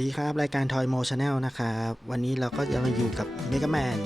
ดีครับ รายการ Toy Mo Channel นะครับ วันนี้เราก็จะมาอยู่กับ Mega Man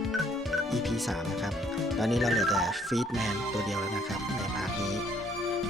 7 EP 3 นะครับ ตอนนี้เราเหลือแต่ Feed Man ตัวเดียวแล้วนะครับ ในภาคนี้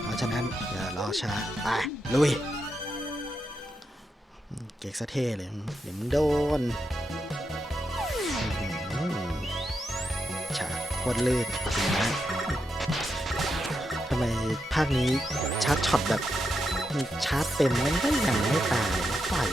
เพราะฉะนั้นอย่ารอช้า ไป ลุย เก๊กซะเท่เลย เดี๋ยวมันโดนฉากโคตรลื่นนะทำไมภาคนี้ชาร์จช็อตแบบ ชาร์จเต็มมันก็ยังไม่ตายปล่อย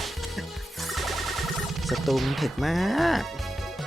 สตูมนถึกมาก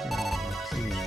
อืมพี่หมี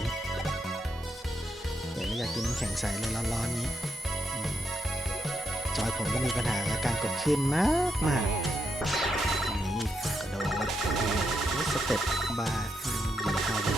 เดี๋ยวไม่อยากกินน้ำแข็งใสเลยร้อนๆนี้ จอยผมก็มีปัญหากับการกดขึ้นมากมากนี่กระโดดนี่สเต็ปบาร์ยิงเข้าอยู่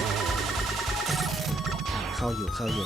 เข้าอยู่เข้าอยู่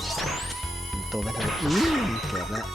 ตัวไม่ทันอืมเกือบแล้ว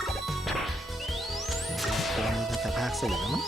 ตัวนี้ตั้งแต่ภาคสี่แล้วมั้ง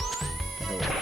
กระโดด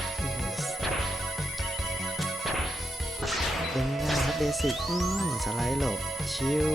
เป็นไงครับเบสิกอืมสไลด์หลบ ชิว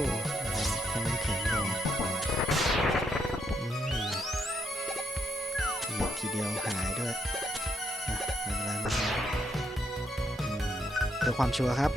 ทำมันแข็งลงอืมหยิบทีเดียวหายด้วยอะไม่เป็นไรไม่เป็นไรเพื่อความชัวร์ครับ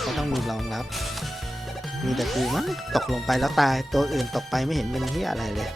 เขาต้องมีรองรับ มีแต่กูมั้งตกลงไปแล้วตายตัวอื่นตกไปไม่เห็นเป็นที่อะไรเลย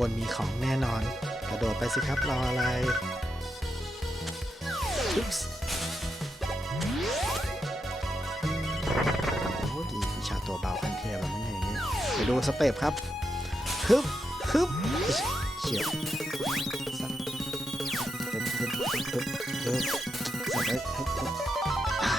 บนมีของแน่นอน กระโดดไปสิครับรออะไรอุ๊ปส์โอ้ดีวิชาตัวเบาคันเทพแบบนี้อย่างนี้ไปดูสเต็ปครับฮึบฮึบเฉียบสับตึ๊บตึ๊บตึ๊บตึ๊บสับได้ฮึบฮึบอ่า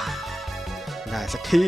ได้สักที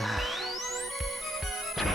อ่า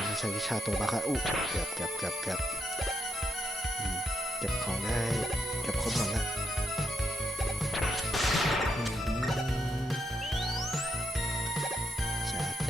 ไม่ใช่วิชาตัวบาคาอุเกือบเกือบเกือบเกือบ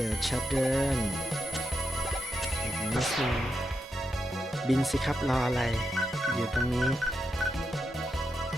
ชัดเดินชัดเดินอีกนิดนึงบินสิครับรออะไร อยู่ตรงนี้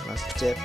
ลอสเจ็บ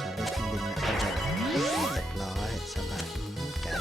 เราได้ขึ้นบินแล้วก็จะเรียบร้อยสบายแกะ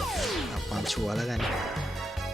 เอาความชัวร์แล้วกัน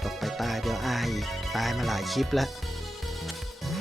ตกไปตายเดี๋ยวอายอีก ตายมาหลายคลิปแล้ว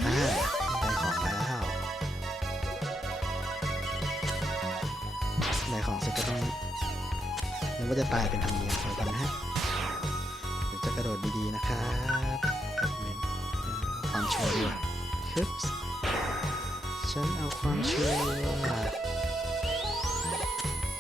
อ่าได้ของแล้วได้ของเสร็จก็ต้อง นึกว่าจะตายเป็นธรรมเนียมเอากันนะฮะเดี๋ยวจะกระโดดดีๆนะครับความชัวร์ด้วยฮึบฉันเอาความชัวร์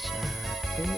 ชาร์จปุ๊บ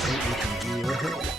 เฮ้ยมีถังดีเว้ย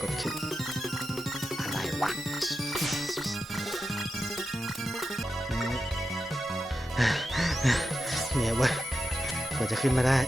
กดขึ้นอะไรวะเนี่ยเว้ยกว่าจะขึ้นมาได้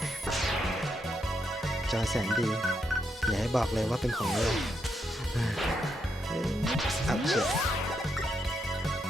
จอแสนดี อย่าให้บอกเลยว่าเป็นของเราเอาเฉย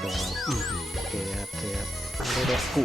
โดนอื้อหือเกือบเกือบไม่ได้กุ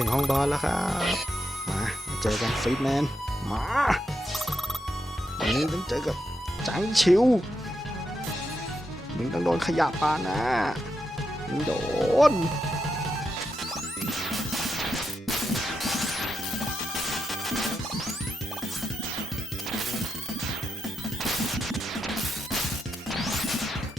ถึงห้องบอลแล้วครับ มาเจอกันฟีดแมน มาวันนี้ต้องเจอกับจังชิว มึงต้องโดนขยะปานะมึงโดน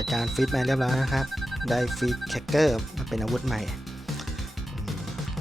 จัดการฟีดแมนเรียบร้อยนะครับ ได้ฟีดแคคเกอร์มาเป็นอาวุธใหม่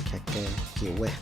แคคเกอร์หิวเว้ย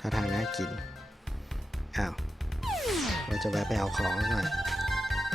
ท่าทางน่ากิน อ้าว เราจะแวะไปเอาของหน่อย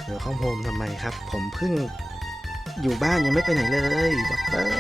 เดี๋ยวข้องโฮมทำไมครับ ผมเพิ่งอยู่บ้านยังไม่ไปไหนเลยด็อกเตอร์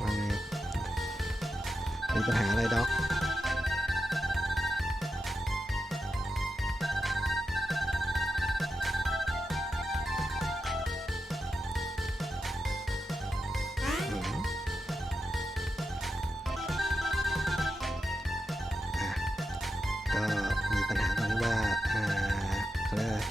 ว่าไงมีปัญหาอะไรด็อก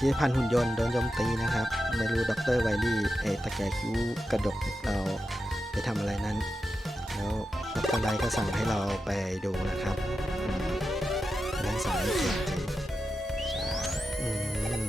พิพิธภัณฑ์หุ่นยนต์โดนโจมตีนะครับ ไม่รู้ด็อกเตอร์ไวลี่ไอตะแกคิ้วกระดกเราไปทำอะไรนั้น แล้วด็อกเตอร์ไลก็สั่งให้เราไปดูนะครับเรื่องสั่งให้เก่งจริงฉากอืม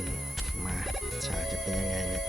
มาฉากจะเป็นยังไงเนี่ย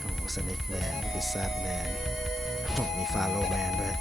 โอ้สเน็กแมนพิซซ่าแมนมีฟาโลแมนด้วย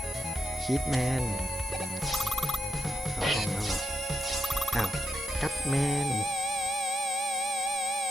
ฮิตแมนเอาห้องแล้วเหรออ้าวกัตแมน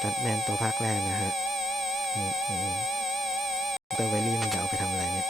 กัตแมนตัวภาคแรกนะฮะตัวไวลี่มันจะเอาไปทำอะไรเนี่ย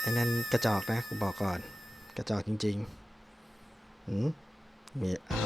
ไอ้นั่นกระจอกนะกูบอกก่อน กระจอกจริงๆหืมมีอ้า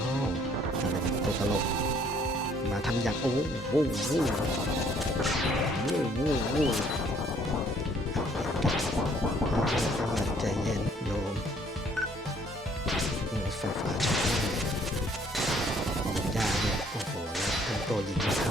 อะไรตัวตลก มาทำอย่างโอ้โหโอ้โหโอ้โหโอ้โหสวัสดีใจเย็นโยมโอ้ไฟฟ้า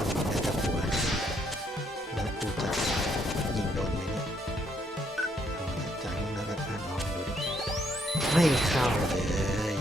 ยิงไม่เข้ายิงได้แต่หัวแล้วกูจะยิงโดนไหมเนี่ยเอาละจังแล้วก็อะลองดูดิไม่เข้าเลย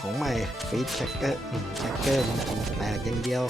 ของใหม่ฟีดแช็กเกอร์แช็กเกอร์มันกินแตกอย่างเดียว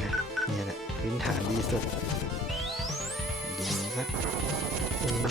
นะเนี่ยแหละพื้นฐานดีสุดยิงสักอืม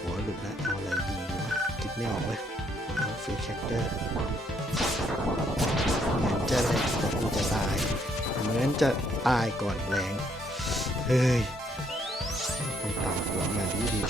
หัวหลุดแล้วเอาอะไรยิงดีวะคิดไม่ออกเว้ยฟีดแช็กเกอร์ จะแรงแต่กูจะตายเหมือนจะตายก่อนแรงเฮ้ยไปต่อหัวมาดีดี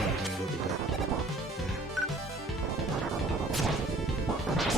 นะยิงหลุดอีกแล้ว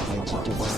เลยคิดอยู่ว่า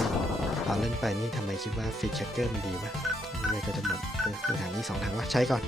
ตอนเล่นไปนี่ทำไมคิดว่าฟิกแชกเกอร์มันดีวะเลยก็จะหมดเออมีถังนี้สองถังวะใช้ก่อน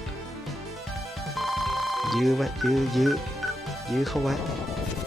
ยื้อว้ยื้อยื้อยื้อเข้าว้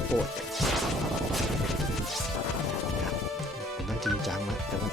โอด จริงจังนะแต่ว่า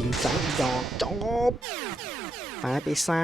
ริงจังดอกจบตายไปซะ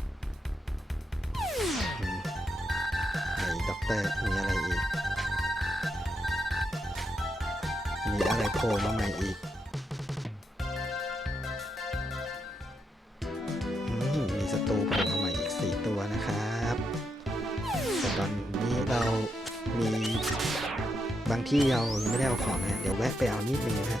ที่เรายังไม่ได้เอาของนะเดี๋ยวแวะไปเอานิดนึงนะฮะ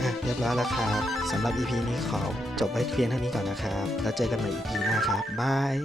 อะเรียบร้อยแล้วครับสำหรับ EP นี้ขอจบไว้เพียงเท่านี้ก่อนนะครับ แล้วเจอกันใหม่ EP หน้าครับ บาย